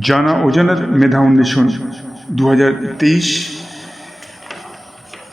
জানা অজানার মেধা অন্বেষণ দু হাজার তেইশ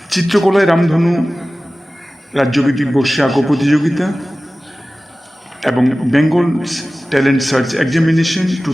চিত্রকলায় রামধনু বর্ষে আঁকো প্রতিযোগিতা এবং Bengal talent search examination two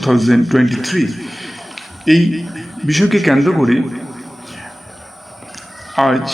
এই বিষয়কে কেন্দ্র করে আজ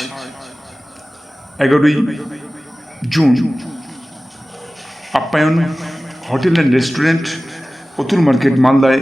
এগারোই June Apyayan hotel and restaurant Atul market মালদায়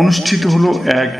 অনুষ্ঠিত হলো এক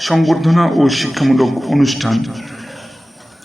সংবর্ধনা ও শিক্ষামূলক অনুষ্ঠান।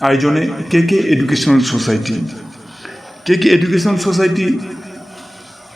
আয়োজনে K K educational society. K K educational society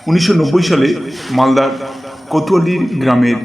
উনিশশো নব্বই সালে মালদার কোতোয়ালির গ্রামের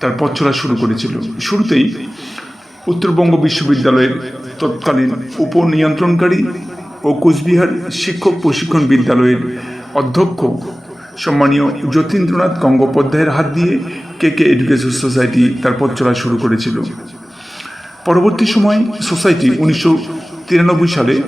তার পথ চলা শুরু করেছিল। শুরুতেই উত্তরবঙ্গ বিশ্ববিদ্যালয়ের তৎকালীন উপনিয়ন্ত্রণকারী ও কোচবিহার শিক্ষক প্রশিক্ষণ বিদ্যালয়ের অধ্যক্ষ সম্মানীয় যতীন্দ্রনাথ গঙ্গোপাধ্যায়ের হাত দিয়ে কে কে এডুকেশন সোসাইটি তার পথ চলা শুরু করেছিল। পরবর্তী সময় সোসাইটি উনিশশো তিরানব্বই সালে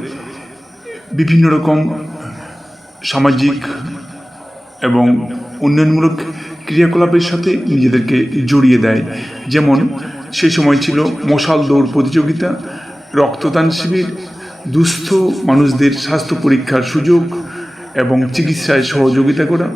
বিভিন্ন রকম সামাজিক এবং উন্নয়নমূলক ক্রিয়াকলাপের সাথে নিজেদেরকে জড়িয়ে দেয়। যেমন সেই সময় ছিল মশাল দৌড় প্রতিযোগিতা, রক্তদান শিবির, দুস্থ মানুষদের স্বাস্থ্য পরীক্ষার সুযোগ এবং চিকিৎসায় সহযোগিতা করা।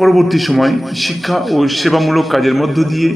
পরবর্তী সময় শিক্ষা ও সেবামূলক কাজের মধ্য দিয়ে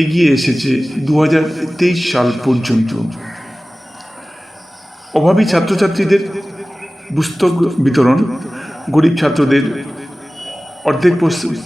এগিয়ে এসেছে দু হাজার তেইশ সাল পর্যন্ত। অভাবী ছাত্রছাত্রীদের পুস্তক বিতরণ, গরিব ছাত্রদের অর্ধেক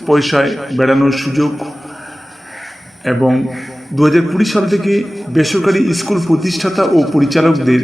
পয়সায় বেড়ানোর সুযোগ এবং দু হাজার কুড়ি সাল থেকে বেসরকারি স্কুল প্রতিষ্ঠাতা ও পরিচালকদের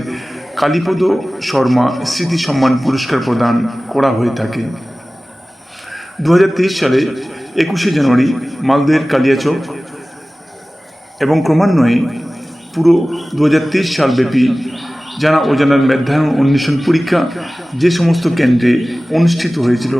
কালীপদ শর্মা স্মৃতি সম্মান পুরস্কার প্রদান করা হয়ে থাকে। দু হাজার তেইশ সালে একুশে জানুয়ারি মালদহের কালিয়াচক এবং ক্রমান্বয়ে পুরো দু হাজার তেইশ সালব্যাপী জানা অজানার মেধায়ন অন্বেষণ পরীক্ষা যে সমস্ত কেন্দ্রে অনুষ্ঠিত হয়েছিল,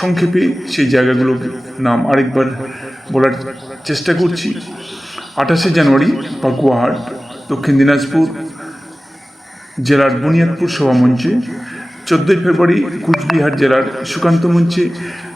সংক্ষেপে সেই জায়গাগুলোর নাম আরেকবার বলার চেষ্টা করছি। আঠাশে জানুয়ারি পাকুয়াহাট, দক্ষিণ দিনাজপুর জেলার বুনিয়াদপুর সভামঞ্চে চোদ্দোই ফেব্রুয়ারি কুচবিহার জেলার সুকান্ত মঞ্চে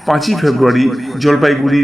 পাঁচই ফেব্রুয়ারি জলপাইগুড়ি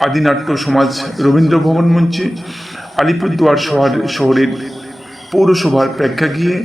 আদিনাট্য সমাজ রবীন্দ্র ভবন মঞ্চে আলিপুরদুয়ার শহর শহরের পৌরসভার প্রেক্ষাগৃহে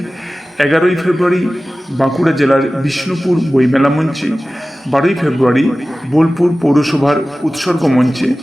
এগারোই ফেব্রুয়ারি বাঁকুড়া জেলার বিষ্ণুপুর বইমেলা মঞ্চে, বারোই ফেব্রুয়ারি বোলপুর পৌরসভার উৎসর্গ মঞ্চে,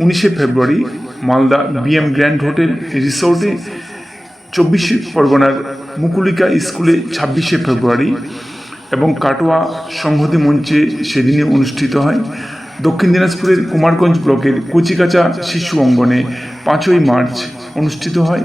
উনিশে February Malda BM grand hotel রিসোর্টে চব্বিশে পরগনার মুকুলিকা স্কুলে ছাব্বিশে ফেব্রুয়ারি এবং কাটোয়া সংহতি মঞ্চে সেদিনে অনুষ্ঠিত হয়। দক্ষিণ দিনাজপুরের কুমারগঞ্জ ব্লকের কচিকাচা শিশু অঙ্গনে পাঁচই মার্চ অনুষ্ঠিত হয়।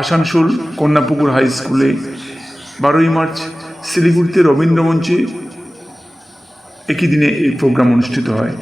আসানসোল কন্যাপুকুর হাই স্কুলে বারোই মার্চ শিলিগুড়িতে রবীন্দ্র মঞ্চে একই দিনে এই প্রোগ্রাম অনুষ্ঠিত হয়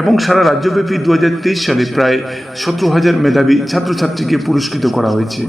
এবং সারা রাজ্যব্যাপী দু হাজার তেইশ সালে প্রায় সতেরো হাজার মেধাবী ছাত্রছাত্রীকে পুরস্কৃত করা হয়েছে।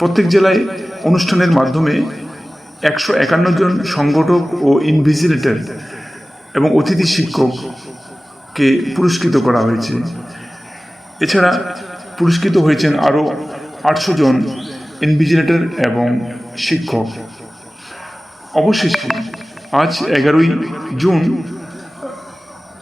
প্রত্যেক জেলায় অনুষ্ঠানের মাধ্যমে একশো একান্ন জন সংগঠক ও ইনভিজিলেটর এবং অতিথি শিক্ষককে পুরস্কৃত করা হয়েছে। এছাড়া পুরস্কৃত হয়েছেন আরও আটশো জন ইনভিজিলেটর এবং শিক্ষক। অবশেষে আজ এগারোই জুন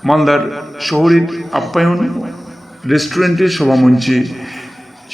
মালদার শহরের আপ্যায়ন রেস্টুরেন্টের সভামঞ্চে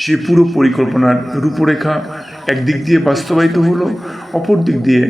সে পুরো পরিকল্পনার রূপরেখা একদিক দিয়ে বাস্তবায়িত হলো, অপর দিক দিয়ে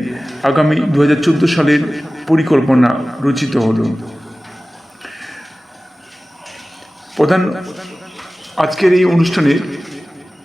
আগামী দু হাজার চোদ্দ সালের পরিকল্পনা রচিত হলো। প্রধান আজকের এই অনুষ্ঠানে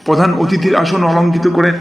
প্রধান অতিথির আসন অলঙ্কিত করেন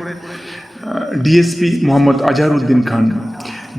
ডিএসপি মোহাম্মদ আজহারউদ্দিন খান,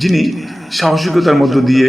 যিনি সাহসিকতার মধ্য দিয়ে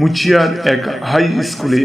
মুচিয়ার এক হাই স্কুলে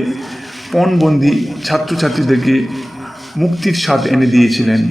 পণবন্দি ছাত্রছাত্রীদেরকে মুক্তির স্বাদ এনে দিয়েছিলেন।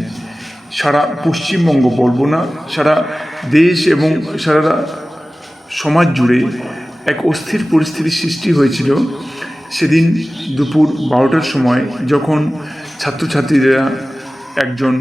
সারা পশ্চিমবঙ্গ বলব না, সারা দেশ এবং সারা সমাজ জুড়ে এক অস্থির পরিস্থিতির সৃষ্টি হয়েছিল। সেদিন দুপুর বারোটার সময় যখন ছাত্রছাত্রীরা একজন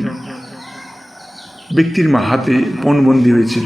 ব্যক্তির মা হাতে পণবন্দি হয়েছিল,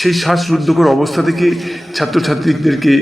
সেই শ্বাসরুদ্ধকর অবস্থা থেকে ছাত্রছাত্রীদেরকে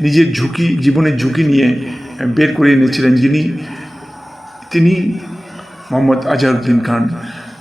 নিজের ঝুঁকি, জীবনের ঝুঁকি নিয়ে বের করে এনেছিলেন যিনি। তিনি মোহাম্মদ আজহারউদ্দিন খান।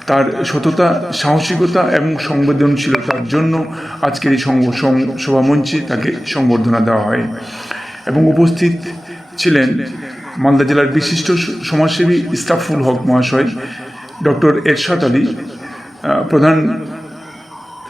তার সততা, সাহসিকতা এবং সংবেদনশীলতার জন্য আজকের এই সভামঞ্চে তাকে সংবর্ধনা দেওয়া হয় এবং উপস্থিত ছিলেন মালদা জেলার বিশিষ্ট সমাজসেবী ইস্তাফুল হক মহাশয়, ডক্টর এরশাদ আলী প্রধান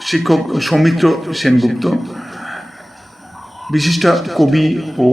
শিক্ষক সৌমিত্র সেনগুপ্ত, বিশিষ্ট কবি ও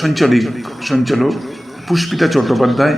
সঞ্চালিক সঞ্চালক পুষ্পিতা চট্টোপাধ্যায়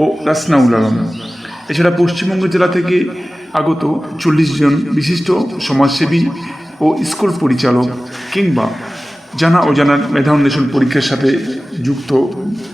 ও রাসনাউল আলম এছাড়া পশ্চিমবঙ্গ জেলা থেকে আগত চল্লিশ জন বিশিষ্ট সমাজসেবী ও স্কুল পরিচালক কিংবা জানা অজানার মেধা অন্বেষণ পরীক্ষার সাথে যুক্ত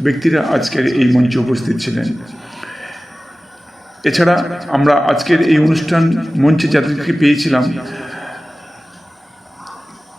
ব্যক্তিরা আজকের এই মঞ্চে উপস্থিত ছিলেন। এছাড়া আমরা আজকের এই অনুষ্ঠান মঞ্চে যাদেরকে পেয়েছিলাম,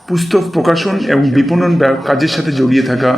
পুস্তক প্রকাশন এবং বিপণন কাজের সাথে জড়িয়ে থাকা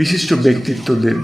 বিশিষ্ট ব্যক্তিত্বদের।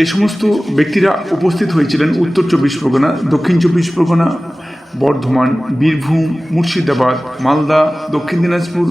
এই সমস্ত ব্যক্তিরা উপস্থিত হয়েছিলেন উত্তর চব্বিশ পরগনা, দক্ষিণ চব্বিশ পরগনা, বর্ধমান, বীরভূম, মুর্শিদাবাদ, মালদা, দক্ষিণ দিনাজপুর,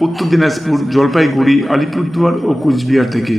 উত্তর দিনাজপুর, জলপাইগুড়ি, আলিপুরদুয়ার ও কুচবিহার থেকে।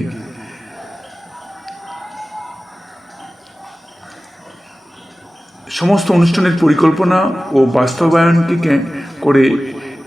সমস্ত অনুষ্ঠানের পরিকল্পনা ও বাস্তবায়নকে করে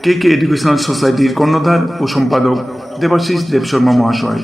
কে কে এডুকেশনাল সোসাইটির কর্ণধার ও সম্পাদক দেবাশিস দেবশর্মা মহাশয়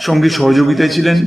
সঙ্গে সহযোগিতায় ছিলেন।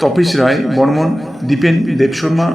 তপেশ রায়, বর্মন, দীপেন দেবশর্মা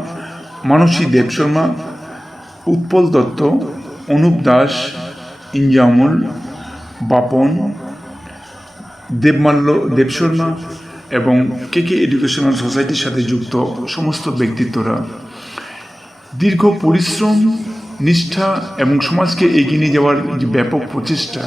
মানসী দেবশর্মা উৎপল দত্ত, অনুপ দাস ইঞ্জামুল বাপন, দেবমাল্য দেবশর্মা এবং কে কে এডুকেশনাল সোসাইটির সাথে যুক্ত সমস্ত ব্যক্তিত্বরা। দীর্ঘ পরিশ্রম, নিষ্ঠা এবং সমাজকে এগিয়ে নিয়ে যাওয়ার যে ব্যাপক প্রচেষ্টা,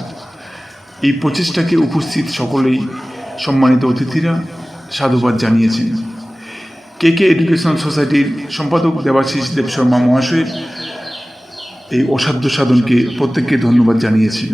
এই প্রচেষ্টাকে উপস্থিত সকলেই সম্মানিত অতিথিরা সাধুবাদ জানিয়েছেন। কে কে এডুকেশনাল সোসাইটির সম্পাদক দেবাশিস দেব শর্মা মহাশয়ের এই অসাধ্য সাধনকে প্রত্যেককে ধন্যবাদ জানিয়েছি।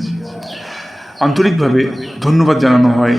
আন্তরিকভাবে ধন্যবাদ জানানো হয়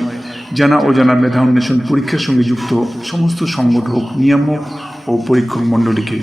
জানা ও জানা মেধা অন্বেষণ পরীক্ষার সঙ্গে যুক্ত সমস্ত সংগঠক, নিয়ামক ও পরীক্ষক মণ্ডলীকে।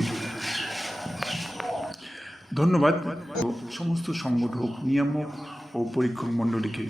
ধন্যবাদ সমস্ত সংগঠক, নিয়ামক ও পরীক্ষক মণ্ডলীকে।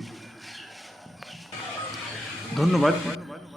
ধন্যবাদ।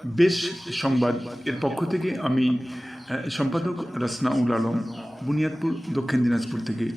বেশ সংবাদ। এর পক্ষ থেকে আমি সম্পাদক রাসনাউল আলম, বুনিয়াদপুর, দক্ষিণ দিনাজপুর থেকে।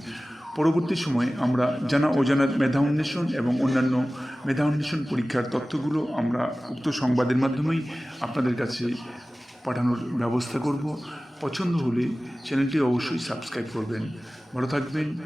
পরবর্তী সময়ে আমরা জানা অজানার মেধা অন্বেষণ এবং অন্যান্য মেধা অন্বেষণ পরীক্ষার তথ্যগুলো আমরা উক্ত সংবাদের মাধ্যমেই আপনাদের কাছে পাঠানোর ব্যবস্থা করব। পছন্দ হলে চ্যানেলটি অবশ্যই সাবস্ক্রাইব করবেন। ভালো থাকবেন,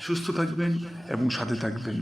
সুস্থ থাকবেন এবং সাথে থাকবেন।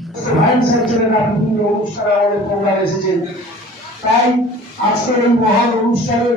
তাই আজকের এই মহান অনুষ্ঠানে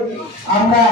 আমরা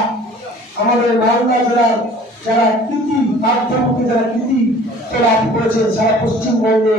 আমাদের মালদা জেলার যারা কৃতি মাধ্যমিকে যারা কৃতি লাভ করেছেন, সারা পশ্চিমবঙ্গে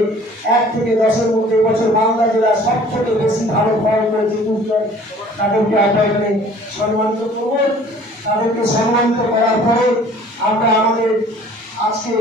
এক থেকে দশের মধ্যে এবছর মালদা জেলা সব থেকে বেশি ভালো ফল করেছে তাদেরকে এখানে সম্মানিত করব। তাদেরকে সম্মানিত করার পরে আমরা আমাদের আজকে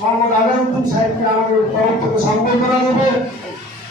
মোহাম্মদ আজারুদ্দিন সাহেবকে আমাদের তরফ থেকে সম্বর্ধনা দেবে।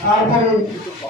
তারপরে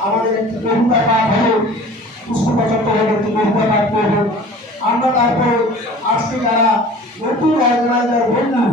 আমাদের একটি কবিতা পাঠ হবে, পুষ্পা চট্টোপাধ্যায় একটি কবিতা পাঠ করবে। আমরা তারপরে আজকে যারা নতুন অর্গানাইজার বন্ধু,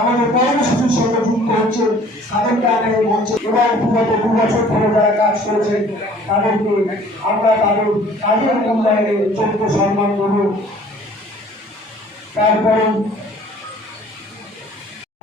আমাদের কর্মসূচির সঙ্গে যুক্ত হচ্ছে তাদেরকে আমরা এই মঞ্চে এবং বিগত দু বছর ধরে যারা কাজ করেছেন, তাদেরকে আমরা তাদের কাজের মূল্যায়নে যোগ্য সম্মান দেবো তারপরে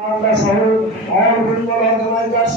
শহর অল বেঙ্গল অর্গানাইজার্স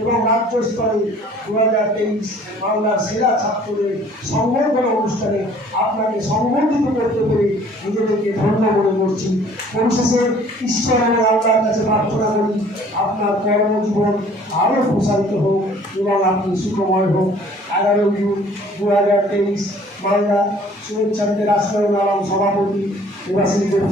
এবং রাজ্য স্তরে দু হাজার তেইশ মালদার সেরা ছাত্রদের সংবর্ধনা অনুষ্ঠানে আপনাকে সংবর্ধিত করতে পেরে নিজেদেরকে ধন্য মনে করছি। পরিশেষে ঈশ্বর এবং আল্লাহর কাছে প্রার্থনা করি, আপনার কর্মজীবন আরও প্রসারিত হোক এবং আপনি সুখময় হোক। এগারো জুন দু হাজার তেইশ মালদা শুভেচ্ছাদের রাষ্ট্রীয় আলম সভাপতি দেবাশিস দেব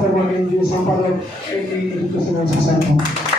শর্মা কেন্দ্রীয় সম্পাদক এটি এডুকেশনাল